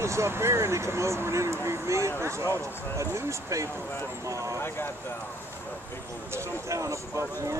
I was up there and they come over and interviewed me. It was a, a newspaper from uh, uh some town up above Warren.